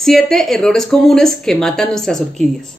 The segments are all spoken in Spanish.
Siete errores comunes que matan nuestras orquídeas.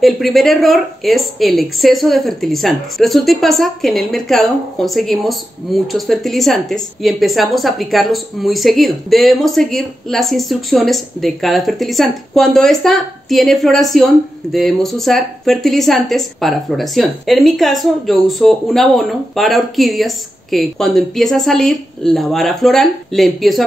El primer error es el exceso de fertilizantes. Resulta y pasa que en el mercado conseguimos muchos fertilizantes y empezamos a aplicarlos muy seguido. Debemos seguir las instrucciones de cada fertilizante. Cuando esta tiene floración, debemos usar fertilizantes para floración. En mi caso, yo uso un abono para orquídeas que cuando empieza a salir la vara floral, le empiezo a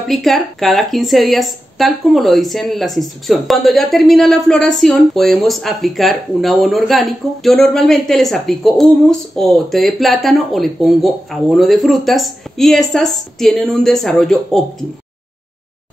aplicar cada 15 días tal como lo dicen las instrucciones. Cuando ya termina la floración, podemos aplicar un abono orgánico. Yo normalmente les aplico humus o té de plátano o le pongo abono de frutas y estas tienen un desarrollo óptimo.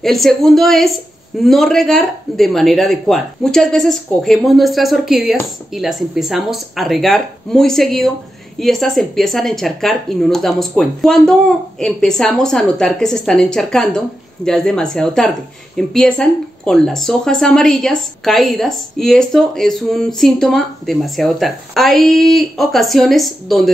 El segundo es no regar de manera adecuada. Muchas veces cogemos nuestras orquídeas y las empezamos a regar muy seguido y estas empiezan a encharcar y no nos damos cuenta. Cuando empezamos a notar que se están encharcando, ya es demasiado tarde. Empiezan con las hojas amarillas caídas y esto es un síntoma demasiado tarde. Hay ocasiones donde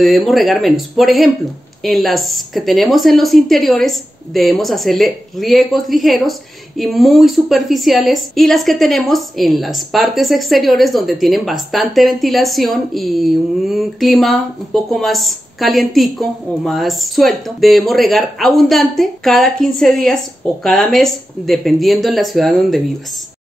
debemos regar menos. Por ejemplo, en las que tenemos en los interiores debemos hacerle riegos ligeros y muy superficiales y las que tenemos en las partes exteriores donde tienen bastante ventilación y un clima un poco más calientico o más suelto, debemos regar abundante cada 15 días o cada mes dependiendo en la ciudad donde vivas.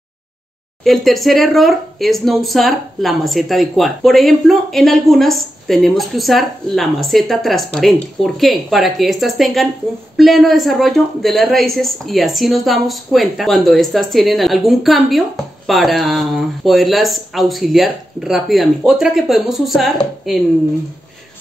El tercer error es no usar la maceta adecuada. Por ejemplo, en algunas tenemos que usar la maceta transparente. ¿Por qué? Para que éstas tengan un pleno desarrollo de las raíces y así nos damos cuenta cuando éstas tienen algún cambio para poderlas auxiliar rápidamente. Otra que podemos usar en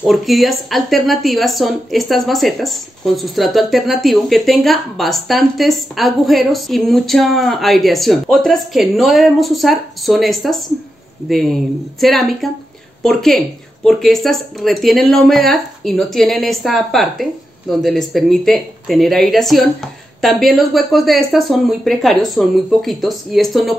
Orquídeas alternativas son estas macetas con sustrato alternativo que tenga bastantes agujeros y mucha aireación. Otras que no debemos usar son estas de cerámica. ¿Por qué? Porque estas retienen la humedad y no tienen esta parte donde les permite tener aireación. También los huecos de estas son muy precarios, son muy poquitos y esto no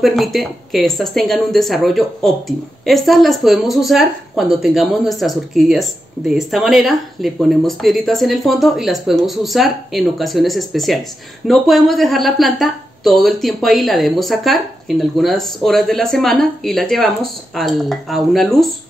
permite que estas tengan un desarrollo óptimo. Estas las podemos usar cuando tengamos nuestras orquídeas de esta manera, le ponemos piedritas en el fondo y las podemos usar en ocasiones especiales. No podemos dejar la planta todo el tiempo ahí, la debemos sacar en algunas horas de la semana y la llevamos a una luz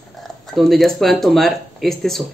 donde ellas puedan tomar este sol.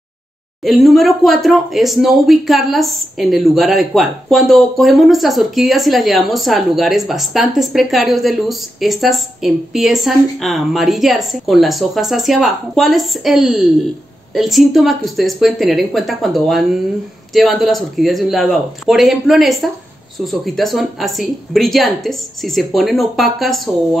El número cuatro es no ubicarlas en el lugar adecuado. Cuando cogemos nuestras orquídeas y las llevamos a lugares bastante precarios de luz, estas empiezan a amarillarse con las hojas hacia abajo. ¿Cuál es el, el síntoma que ustedes pueden tener en cuenta cuando van llevando las orquídeas de un lado a otro? Por ejemplo, en esta sus hojitas son así, brillantes. Si se ponen opacas o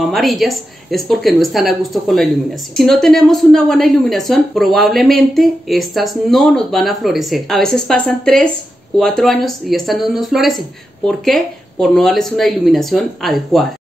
amarillas es porque no están a gusto con la iluminación. Si no tenemos una buena iluminación, probablemente estas no nos van a florecer. A veces pasan 3, 4 años y estas no nos florecen. ¿Por qué? Por no darles una iluminación adecuada.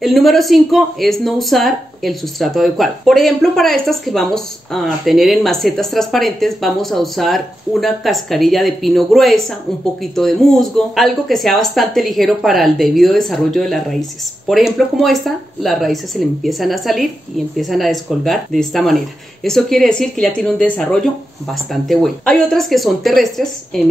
El número 5 es no usar el sustrato adecuado. Por ejemplo, para estas que vamos a tener en macetas transparentes, vamos a usar una cascarilla de pino gruesa, un poquito de musgo, algo que sea bastante ligero para el debido desarrollo de las raíces. Por ejemplo, como esta, las raíces se le empiezan a salir y empiezan a descolgar de esta manera. Eso quiere decir que ya tiene un desarrollo bastante bueno. Hay otras que son terrestres, en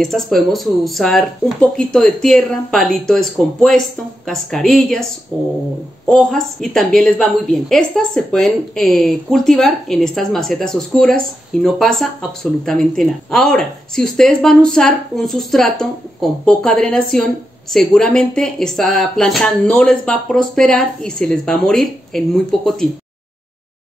estas podemos usar un poquito de tierra, palito descompuesto, cascarillas o hojas y también les va muy bien. Esta se pueden eh, cultivar en estas macetas oscuras y no pasa absolutamente nada. Ahora, si ustedes van a usar un sustrato con poca drenación, seguramente esta planta no les va a prosperar y se les va a morir en muy poco tiempo.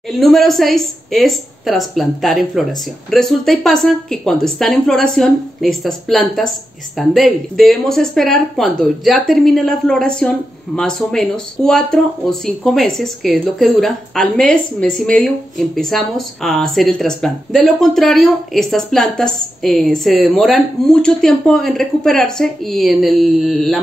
El número 6 es trasplantar en floración. Resulta y pasa que cuando están en floración, estas plantas están débiles. Debemos esperar cuando ya termine la floración, más o menos 4 o 5 meses, que es lo que dura. Al mes, mes y medio, empezamos a hacer el trasplante. De lo contrario, estas plantas eh, se demoran mucho tiempo en recuperarse y en la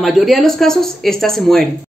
mayoría de los casos, estas se mueren.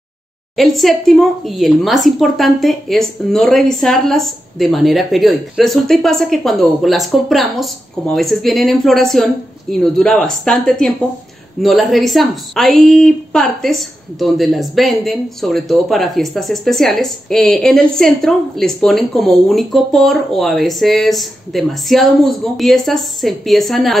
El séptimo y el más importante es no revisarlas de manera periódica. Resulta y pasa que cuando las compramos, como a veces vienen en floración y nos dura bastante tiempo, no las revisamos. Hay partes donde las venden, sobre todo para fiestas especiales. Eh, en el centro les ponen como único por o a veces demasiado musgo y estas se empiezan a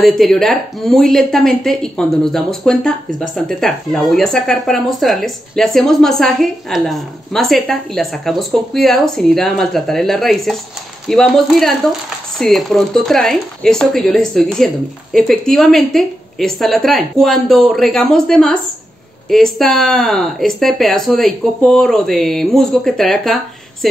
deteriorar muy lentamente y cuando nos damos cuenta es bastante tarde. La voy a sacar para mostrarles. Le hacemos masaje a la maceta y la sacamos con cuidado sin ir a maltratar en las raíces y vamos mirando si de pronto trae esto que yo les estoy diciendo. Efectivamente, esta la traen. Cuando regamos de más, esta, este pedazo de icopor o de musgo que trae acá se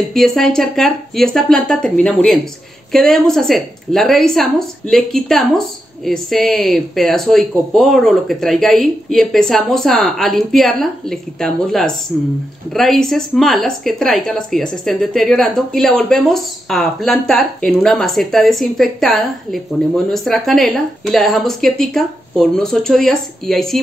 empieza a encharcar y esta planta termina muriéndose. ¿Qué debemos hacer? La revisamos, le quitamos ese pedazo de icopor o lo que traiga ahí y empezamos a, limpiarla, le quitamos las mm, raíces malas que traiga, las que ya se estén deteriorando y la volvemos a plantar en una maceta desinfectada, le ponemos nuestra canela y la dejamos quietica por unos 8 días y ahí sí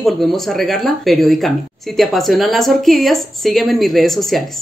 volvemos a regarla periódicamente. Si te apasionan las orquídeas, sígueme en mis redes sociales.